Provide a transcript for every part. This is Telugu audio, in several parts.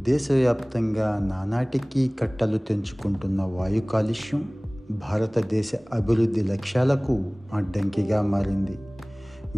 దేశవ్యాప్తంగా నానాటికి కట్టలు తెంచుకుంటున్న వాయు కాలుష్యం భారతదేశ అభివృద్ధి లక్ష్యాలకు అడ్డంకిగా మారింది.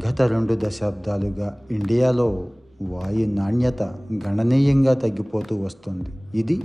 గత రెండు దశాబ్దాలుగా ఇండియాలో వాయు నాణ్యత గణనీయంగా తగ్గిపోతూ వస్తుంది. ఇది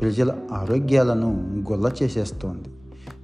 ప్రజల ఆరోగ్యాలను గొల్ల చేసేస్తోంది.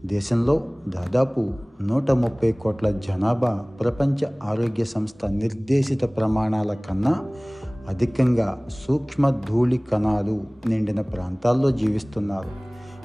దేశంలో దాదాపు నూట ముప్పై కోట్ల జనాభా ప్రపంచ ఆరోగ్య సంస్థ నిర్దేశిత ప్రమాణాల కన్నా అధికంగా సూక్ష్మ ధూళి కణాలు నిండిన ప్రాంతాల్లో జీవిస్తున్నారు.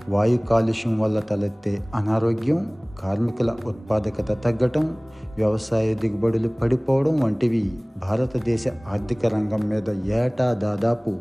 వాయు కాలుష్యం వల్ల తలెత్తే అనారోగ్యం కార్మికుల ఉత్పాదకత తగ్గటం వ్యవసాయ దిగుబడులు పడిపోవడం వంటివి భారతదేశ ఆర్థిక రంగం మీద ఏటా దాదాపు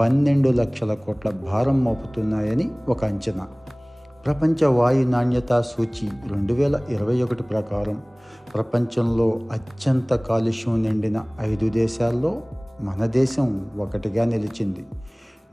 పన్నెండు లక్షల కోట్ల భారం మోపుతున్నాయని ఒక అంచనా. ప్రపంచ వాయు నాణ్యతా సూచి రెండు వేల ఇరవై ఒకటి ప్రకారం ప్రపంచంలో అత్యంత కాలుష్యం నిండిన ఐదు దేశాల్లో మన దేశం ఒకటిగా నిలిచింది.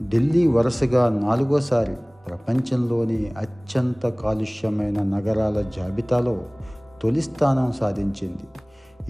ఢిల్లీ వరుసగా నాలుగోసారి ప్రపంచంలోని అత్యంత కాలుష్యమైన నగరాల జాబితాలో తొలి స్థానం సాధించింది.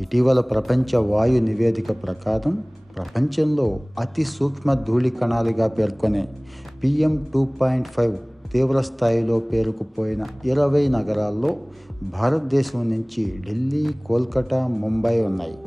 ఇటీవల ప్రపంచ వాయు నివేదిక ప్రకారం ప్రపంచంలో అతి సూక్ష్మ ధూళి కణాలుగా పేర్కొనే పిఎం టూ పాయింట్ ఫైవ్ తీవ్ర స్థాయిలో పేరుకుపోయిన ఇరవై నగరాల్లో భారతదేశం నుంచి ఢిల్లీ కోల్కతా ముంబై ఉన్నాయి.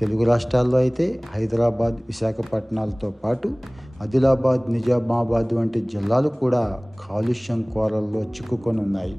తెలుగు రాష్ట్రాల్లో అయితే హైదరాబాద్ విశాఖపట్నాలతో పాటు ఆదిలాబాద్ నిజామాబాద్ వంటి జిల్లాలు కూడా కాలుష్యం కోరల్లో చిక్కుకొని ఉన్నాయి.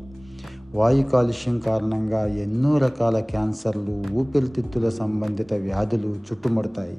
వాయు కాలుష్యం కారణంగా ఎన్నో రకాల క్యాన్సర్లు ఊపిరితిత్తుల సంబంధిత వ్యాధులు చుట్టుముడతాయి.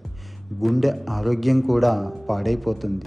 గుండె ఆరోగ్యం కూడా పాడైపోతుంది.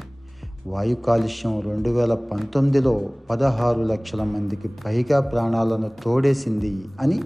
వాయు కాలుష్యం రెండు వేల పంతొమ్మిదిలో పదహారు లక్షల మందికి పైగా ప్రాణాలను తోడేసింది అని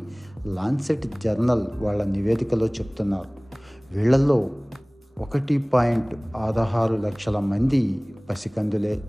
లాన్సెట్ జర్నల్ వాళ్ళ నివేదికలో చెప్తున్నారు. వీళ్ళల్లో ఒకటి పాయింట్ పదహారు లక్షల మంది పసికందులే.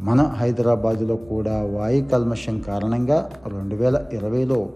మన హైదరాబాదులో కూడా వాయు కల్మషం కారణంగా రెండు వేల ఇరవైలో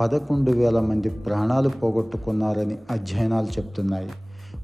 పదకొండు వేల మంది ప్రాణాలు పోగొట్టుకున్నారని అధ్యయనాలు చెప్తున్నాయి.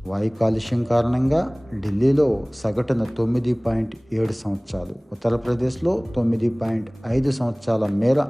వాయు కాలుష్యం కారణంగా ఢిల్లీలో సగటున తొమ్మిది పాయింట్ ఏడు సంవత్సరాలు ఉత్తరప్రదేశ్లో తొమ్మిది పాయింట్ ఐదు సంవత్సరాల మేర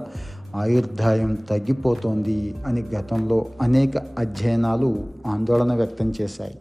ఆయుర్దాయం తగ్గిపోతోంది అని గతంలో అనేక అధ్యయనాలు ఆందోళన వ్యక్తం చేశాయి.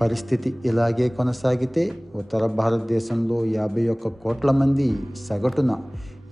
పరిస్థితి ఇలాగే కొనసాగితే ఉత్తర భారతదేశంలో యాభై ఒక్క కోట్ల మంది సగటున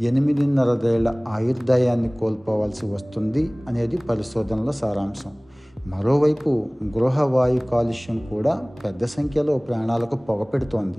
ఎనిమిదిన్నరదేళ్ళ ఆయుర్దాయాన్ని కోల్పోవాల్సి వస్తుంది అనేది పరిశోధనల సారాంశం. మరోవైపు గృహ వాయు కాలుష్యం కూడా పెద్ద సంఖ్యలో ప్రాణాలకు పొగపెడుతోంది.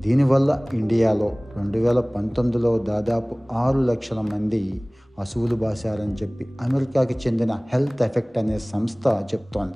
దీనివల్ల ఇండియాలో రెండు వేల పంతొమ్మిదిలో దాదాపు ఆరు లక్షల మంది అసువులు బాశారని చెప్పి అమెరికాకి చెందిన హెల్త్ ఎఫెక్ట్ అనే సంస్థ చెప్తోంది.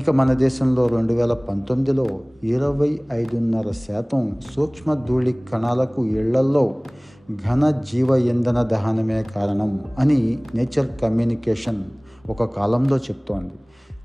ఇక మన దేశంలో రెండు వేల పంతొమ్మిదిలో ఇరవై ఐదున్నర శాతం సూక్ష్మ ధూళి కణాలకు ఇళ్ళల్లో ఘన జీవ ఇంధన దహనమే కారణం అని నేచర్ కమ్యూనికేషన్ ఒక కాలంలో చెప్తోంది.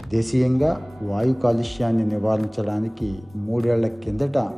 దేశీయంగా వాయు కాలుష్యాన్ని నివారించడానికి మూడేళ్ళ కిందట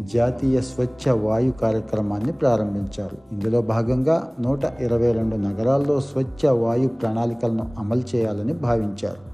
జాతీయ స్వచ్ఛ వాయు కార్యక్రమాన్ని ప్రారంభించారు. ఇందులో భాగంగా నూట ఇరవై రెండు నగరాల్లో స్వచ్ఛ వాయు ప్రణాళికలను అమలు చేయాలని భావించారు.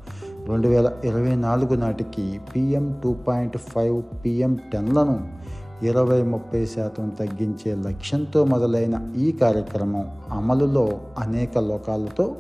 రెండు వేల ఇరవై నాలుగు నాటికి PM two point five PM టెన్లను ఇరవై ముప్పై శాతం తగ్గించే లక్ష్యంతో మొదలైన ఈ కార్యక్రమం అమలులో అనేక లోకాలతో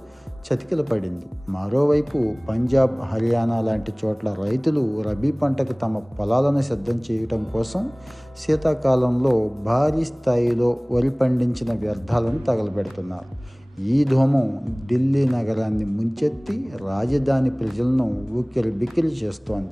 చతికిల పడింది మరోవైపు పంజాబ్ హర్యానా లాంటి చోట్ల రైతులు రబీ పంటకు తమ పొలాలను సిద్ధం చేయటం కోసం శీతాకాలంలో భారీ స్థాయిలో వరి పండించిన వ్యర్థాలను తగలబెడుతున్నారు. ఈ ధూమం ఢిల్లీ నగరాన్ని ముంచెత్తి రాజధాని ప్రజలను ఊకిరి బిక్కిరి చేస్తోంది.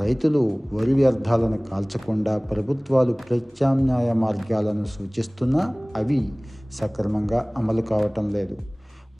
రైతులు వరి వ్యర్థాలను కాల్చకుండా ప్రభుత్వాలు ప్రత్యామ్నాయ మార్గాలను సూచిస్తున్నా అవి సక్రమంగా అమలు కావటం లేదు.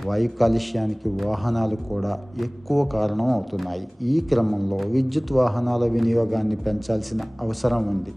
వాయు కాలుష్యానికి వాహనాలు కూడా ఎక్కువ కారణం అవుతున్నాయి ఈ క్రమంలో విద్యుత్ వాహనాల వినియోగాన్ని పెంచాల్సిన అవసరం ఉంది.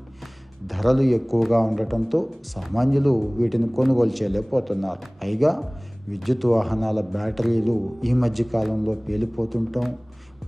ధరలు ఎక్కువగా ఉండటంతో సామాన్యులు వీటిని కొనుగోలు చేయలేకపోతున్నారు. పైగా విద్యుత్ వాహనాల బ్యాటరీలు ఈ మధ్య కాలంలో పేలిపోతుండటం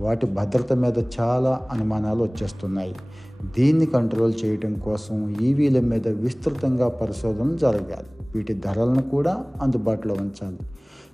వాటి భద్రత మీద చాలా అనుమానాలు వచ్చేస్తున్నాయి. దీన్ని కంట్రోల్ చేయడం కోసం ఈవీల మీద విస్తృతంగా పరిశోధన జరగాలి. వీటి ధరలను కూడా అందుబాటులో ఉంచాలి.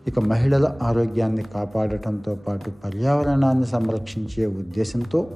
ఇక మహిళల ఆరోగ్యాన్ని కాపాడటంతో పాటు పర్యావరణాన్ని సంరక్షించే ఉద్దేశంతో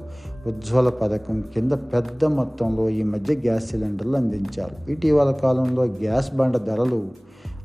ఉజ్వల పథకం కింద పెద్ద మొత్తంలో ఈ మధ్య గ్యాస్ సిలిండర్లు అందించారు. ఇటీవల కాలంలో గ్యాస్ బండ ధరలు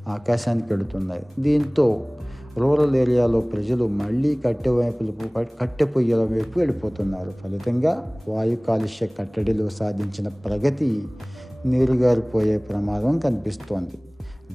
ఆకాశానికి వెళుతున్నాయి. దీంతో రూరల్ ఏరియాలో ప్రజలు మళ్ళీ కట్టె వైపులకు కట్టె పొయ్యల వైపు వెళ్ళిపోతున్నారు. ఫలితంగా వాయు కాలుష్య కట్టడిలో సాధించిన ప్రగతి నీరుగారిపోయే ప్రమాదం కనిపిస్తోంది.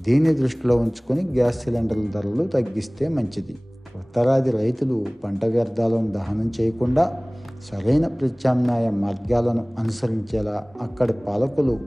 దీన్ని దృష్టిలో ఉంచుకొని గ్యాస్ సిలిండర్ల ధరలు తగ్గిస్తే మంచిది. ఉత్తరాది రైతులు పంట వ్యర్థాలను దహనం చేయకుండా సరైన ప్రత్యామ్నాయ మార్గాలను అనుసరించేలా అక్కడి పాలకులు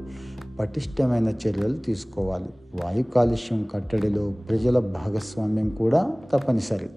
పటిష్టమైన చర్యలు తీసుకోవాలి. వాయు కాలుష్యం కట్టడిలో ప్రజల భాగస్వామ్యం కూడా తప్పనిసరి.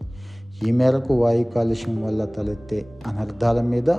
ఈ మేరకు వాయు కాలుష్యం వల్ల తలెత్తే అనర్థాల మీద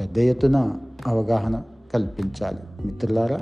పెద్ద ఎత్తున అవగాహన కల్పించాలి. మిత్రులారా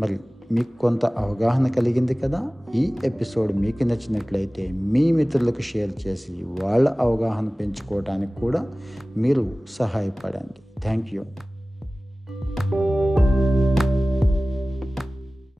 మరి మీకు కొంత అవగాహన కలిగింది కదా? ఈ ఎపిసోడ్ మీకు నచ్చినట్లయితే మీ మిత్రులకు షేర్ చేసి వాళ్ళ అవగాహన పెంచుకోవడానికి కూడా మీరు సహాయపడండి. Thank you.